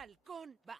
Halcón va.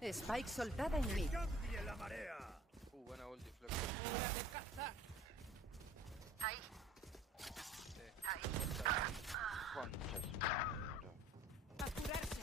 Spike soltada en mí. ¡Cambie la marea! Uh, buena ulti, Flex. Hora de cazar. Conchas. A curarse.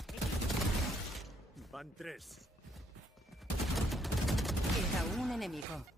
Van tres. Queda un enemigo.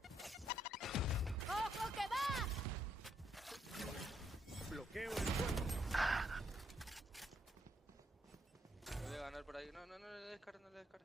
Por ahí. No, no, no le des cara, no le des cara.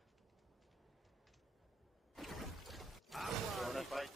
Spike.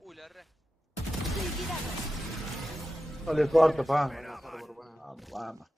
Uy, la re. Liquidado. Sale corto, pa. Ah, vamos.